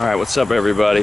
All right, what's up, everybody?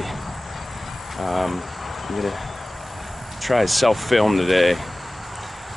Um, I'm gonna try self-film today.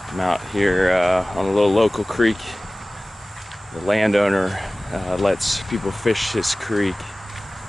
I'm out here uh, on a little local creek. The landowner uh, lets people fish this creek.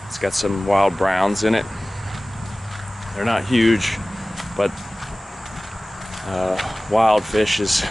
It's got some wild browns in it. They're not huge, but uh, wild fish is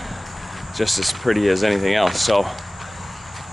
just as pretty as anything else. So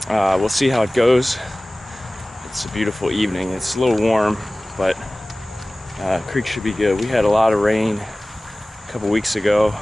uh, we'll see how it goes. It's a beautiful evening. It's a little warm, but uh, creek should be good. We had a lot of rain a couple weeks ago.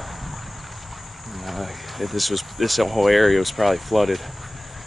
Uh, this was this whole area was probably flooded,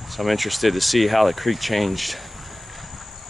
so I'm interested to see how the creek changed.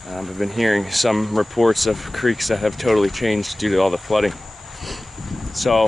Um, I've been hearing some reports of creeks that have totally changed due to all the flooding. So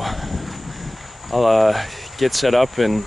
I'll uh, get set up and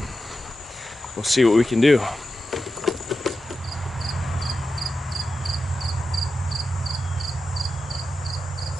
we'll see what we can do.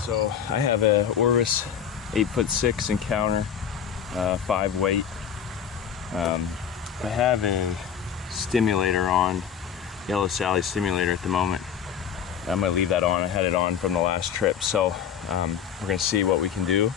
So I have a Orvis eight foot six encounter, uh, five weight. Um, I have a stimulator on, Yellow Sally stimulator at the moment. I'm gonna leave that on. I had it on from the last trip, so um, we're gonna see what we can do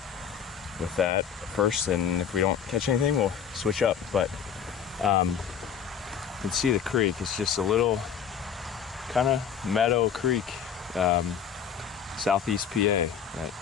with that first, and if we don't catch anything, we'll switch up. But um, you can see the creek. It's just a little kind of meadow creek. Um, southeast PA that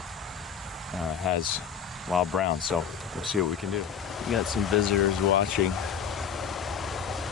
uh, has wild brown. So we'll see what we can do. We got some visitors watching,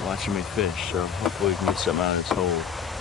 watching me fish. So hopefully we can get something out of this hole.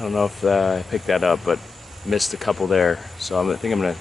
I don't know if uh, I picked that up, but missed a couple there. So I'm, I think I'm gonna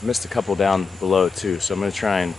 missed a couple down below too. So I'm gonna try and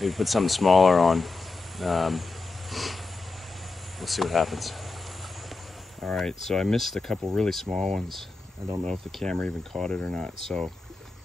maybe put something smaller on. Um, we'll see what happens. All right, so I missed a couple really small ones. I don't know if the camera even caught it or not. So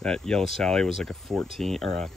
that yellow Sally was like a 14 or a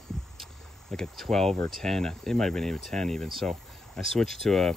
like a 12 or 10. It might have been even 10 even. So I switched to a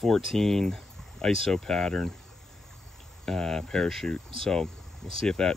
14 ISO pattern uh, parachute. So we'll see if that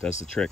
does the trick.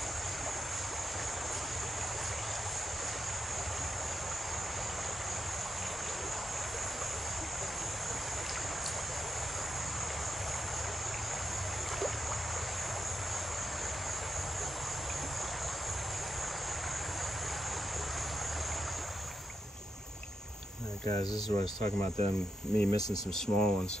Guys, this is what I was talking about them, me missing some small ones.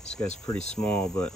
This guy's pretty small, but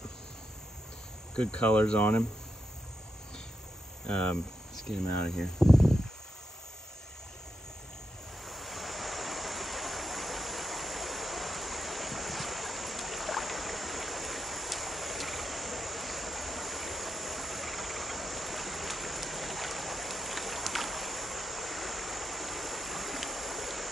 good colors on him. Um, let's get him out of here.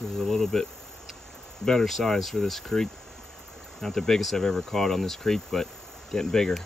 This is a little bit better size for this creek. Not the biggest I've ever caught on this creek, but getting bigger.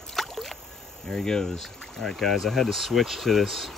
There he goes. All right, guys, I had to switch to this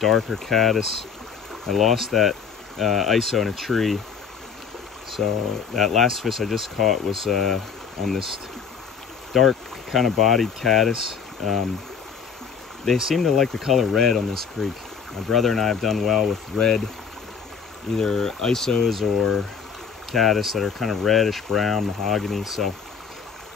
darker caddis. I lost that uh, ISO in a tree. So that last fish I just caught was uh, on this dark kind of bodied caddis. Um, they seem to like the color red on this creek. My brother and I have done well with red, either ISOs or caddis that are kind of reddish brown, mahogany. So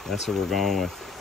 that's what we're going with.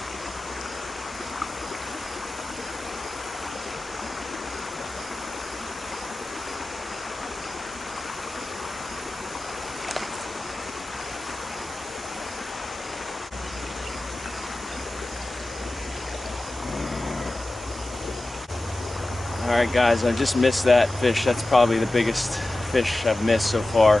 All right, guys, I just missed that fish. That's probably the biggest fish I've missed so far.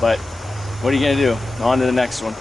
But what are you gonna do? On to the next one.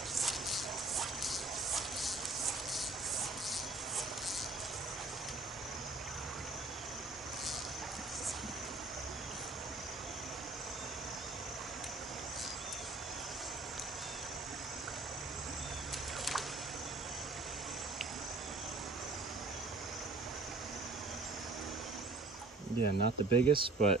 Yeah, not the biggest, but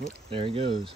oh, there he goes.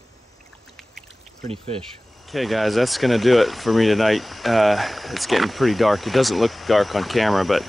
Pretty fish. Okay guys, that's gonna do it for me tonight. Uh, it's getting pretty dark. It doesn't look dark on camera, but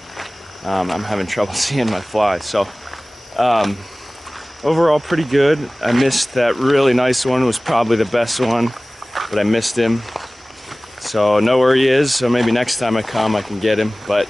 um, I'm having trouble seeing my fly. So um, overall pretty good. I missed that really nice one, was probably the best one, but I missed him. So know where he is, so maybe next time I come I can get him. But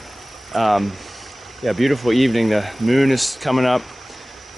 um, yeah, beautiful evening. The moon is coming up.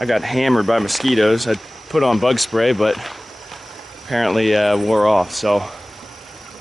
I got hammered by mosquitoes. I put on bug spray, but apparently uh, wore off. So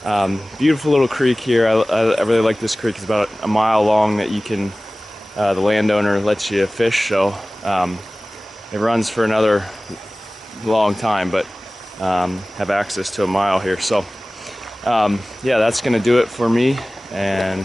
um, beautiful little creek here. I, I, really like this creek. It's about a mile long that you can, uh, the landowner lets you fish. So um, it runs for another long time, but um, have access to a mile here. So um, yeah, that's gonna do it for me and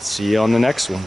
see you on the next one.